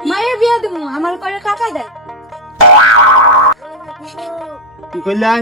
মায়ের বিয়া দিমু আমার করে টাকা দেন কি কইলাই?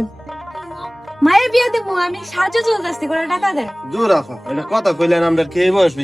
মায়ের বিয়া দিমু আমি সাহায্য চলতেছি করে টাকা দেন দূর রাখো এটা কথা কইলেন আমরা কে বয়স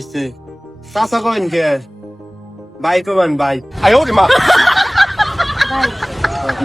চাচা কইন কে? ভাই কমান ভাই ভাই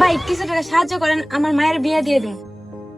ভাই কিছু টাকা সাহায্য করেন আমার মায়ের বিয়া দিয়ে দিন।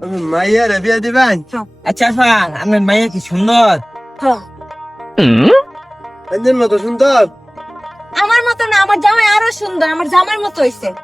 আমি মাইয়ারে বিয়া দিবেন? আচ্ছা ফান আপনার মাইয়া কি সুন্দর? হ একদিন মতো সুন্দর? আমার মতো না আমার জামাই আরও সুন্দর আমার জামার মতো হইছে।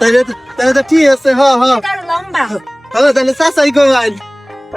তাহলে তাহলে তো ঠিক আছে হ হ আরও লম্বা। হ্যালো তাহলে কইবেন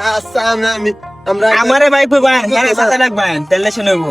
আচ্ছা আমরা আমি আমরা আমারে ভাই কইবেন হ্যাঁ সাথে রাখবেন তাহলে শুনব।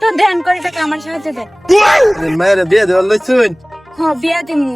তো ধ্যান করে টাকা আমার সাহায্য দেন। মায়ের বিয়া দেওয়ার লইছুন হ বিয়া দিমু।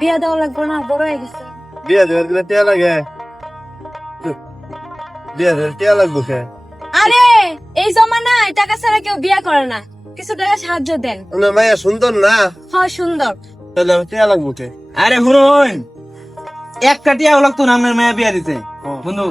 বিয়া দেওয়া লাগবে না বড় হয়ে গেছে। বিয়া দেওয়ার দিলে টিয়া লাগে। বিয়া দেওয়ার টিয়া লাগবো আরে এই জমানায় টাকা ছাড়া কেউ বিয়া করে না। কিছু টাকা সাহায্য দেন। আপনার মাইয়া সুন্দর না? হ সুন্দর। তাহলে টিয়া লাগবো কে আরে লাগতো না আপনার মায়া বিয়া দিতে? বন্ধু।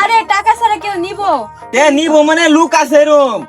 আরে টাকা ছাড়া কেউ নিব? এ নিব মানে লুক আছে এরম।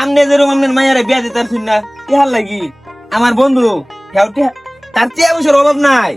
আমনে আপনার মায়ের বিয়া দিতে পারছেন না টিহার লাগি। আমার বন্ধু তার টিয়া বছর অভাব নাই।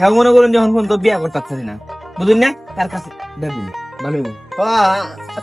হেও মনে করেন যখন পর্যন্ত বিয়া করতে পারছি না। বুঝলেন না? তার কাছে দেখুন ভালো হইবো। হ্যাঁ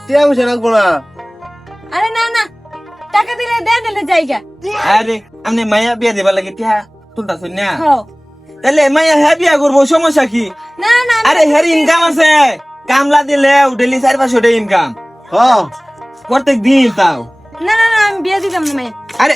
টিয়া বসে রাখব না না না। টাকা দিলে দেন দিলে জায়গা। আরে আপনি মায়া বিয়া দিবার লাগে না? হ তাহলে মায়া হ্যাঁ বিয়া করব সমস্যা কি? না না আরে হের ইনকাম আছে। কামলা দিলে ডেলি চার পাঁচশো টাকা ইনকাম হ্যাঁ। প্রত্যেক দিন তাও। না না না আমি বিয়ে দিতাম না মায়ের আরে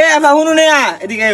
এ আবা শুনু না। এদিকে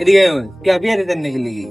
এদিকে আইউন কে বিয়া দিতেন নাকি লিগি?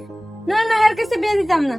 না না এর কাছে বিয়ে দিতাম না।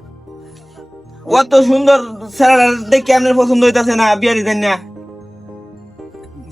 কত সুন্দর ছেলেরা দেখে আপনার পছন্দ হইতাছে না বিয়া দিতেন না।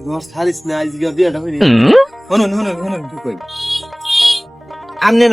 ঘর ছাড়িস না আজকে বিয়াটা কি কই।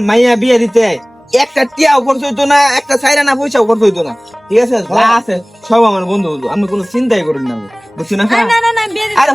মাইয়া বিয়া দিতে একটা টিয়া উপর হইতো না একটা সাইরা না পয়সা উপর হইতো না। ঠিক আছে? যা আছে সব আমার বন্ধু বন্ধু। আমি কোনো চিন্তাই করেন না। বুঝছি না? আরে না না না বিয়ে আরে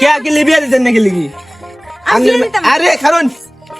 কে কেলি বিয়া দিতেন নাকি লিগি? আমি বিয়ে আরে কারণ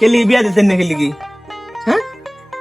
কেলি বিয়া দিতেন নাকি লিগি? হ্যাঁ?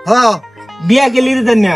হ্যাঁ। বিয়া কেলি দিতেন না?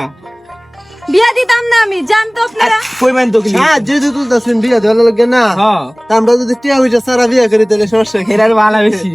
বিয়ে দিতাম না আমি জানতো আপনারা? কইবেন তো কেলি হ্যাঁ যেহেতু তুলতেছেন বিয়া দেওয়ার লাগে না। হ্যাঁ। আমরা যদি টিয়া হইটা সারা বিয়া করি তাহলে সমস্যা কি? এরার ভালো বেশি।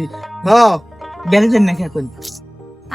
হ্যাঁ। বিয়া দিতেন নাকি এখন?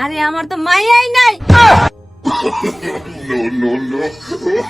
আরে আমার তো মাইয়াই নাই।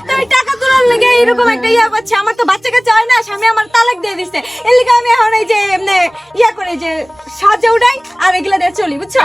তুমি টাকা তোলার লেগে এরকম একটা ইয়া করছে আমার তো বাচ্চা কাচ্চা হয় না স্বামী আমার তালাক দিয়ে দিচ্ছে এর লিগে আমি এখন এই যে এমনি ইয়া করে যে সাহায্য উঠাই আর এগুলা দিয়ে চলি বুঝছ?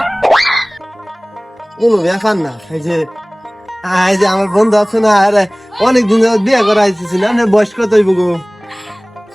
কোনো ব্যাপার না এই যে আহ, এই যে আমার বন্ধু আছে না আরে অনেক দিন যাবত বিয়া করা আইতেছি না আপনার বয়স কত হইব গো।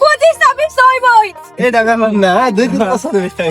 পঁচিশ ছাব্বিশ ছয় বই এটা ব্যাপার না দুই তিন বছর। হইছে।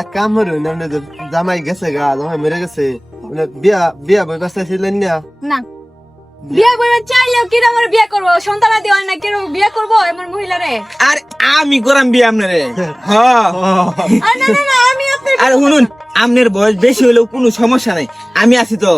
এক কাম করুন আপনার যে জামাই গেছে গা জামাই মরে গেছে মানে বিয়া বিয়া বই বাঁচাইছিলেন না? না। বিয়ে করবে চাইলেও করে বিয়ে করব? সন্তান আদি হয় না কিরম বিয়ে করব এমন মহিলারে? আর আমি করাম বিয়া আপনারে। হ্যাঁ আর না না না আমি আপনার আর শুনুন। আপনার বয়স বেশি হলেও কোনো সমস্যা নাই। আমি আছি তো।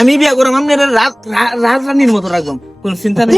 আমি বিয়া করাম আপনার রাজরানীর মতো রাখব। কোন চিন্তা নেই।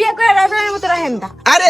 বিয়ে করে মতো রাখেন আরে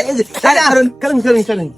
আরে, কারণ করেন করেন করেন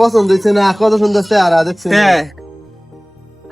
পছন্দ হয়েছে না কত সুন্দর চেহারা দেখছেন? হ্যাঁ।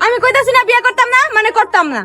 আমি কইতাছি না বিয়ে করতাম না মানে করতাম না।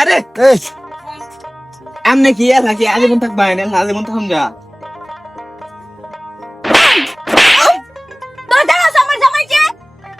আরে এই, আমনে কি আর থাকি আজীবন থাকবা না আজীবন থাকুন যা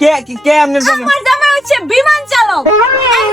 কে কে আপনার জন্য? আমার জামাই হচ্ছে বিমান চালক।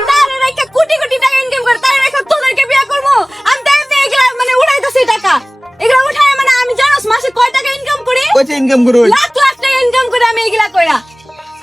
তার রেখে কোটি কোটি টাকা ইনকাম করে তার রেখে তোদেরকে বিয়ে করব। আমি তো এমনি এগুলা মানে উড়াইতেছি টাকা। এগুলা উঠায় মানে আমি জানোস মাসে কয় টাকা ইনকাম করি? কইছে ইনকাম করুন লাখ লাখ টাকা ইনকাম করে আমি এগুলা কইরা।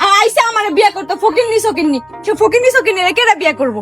আর আইসা আমার বিয়ে করতে ফকিরনি সকিরনি সে ফকিরনি সকিরনি রে কেরা বিয়ে করব?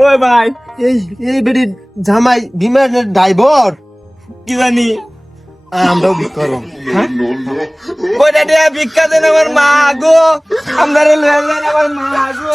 ওই ভাই এই এই বেটি জামাই বিমানের ড্রাইভার কি জানি? আমরাও ভিক্ষা করো কয়টা টাকা ভিক্ষা দেন আমার মা গো। আমরা রেলওয়ে আমার মা গো।